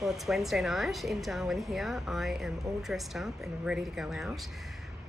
Well, it's Wednesday night in Darwin here. I am all dressed up and ready to go out.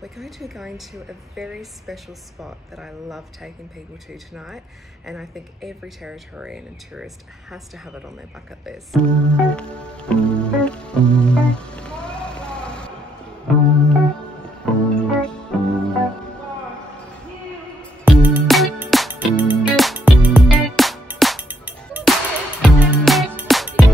We're going to be going to a very special spot that I love taking people to tonight, and I think every Territorian and tourist has to have it on their bucket list.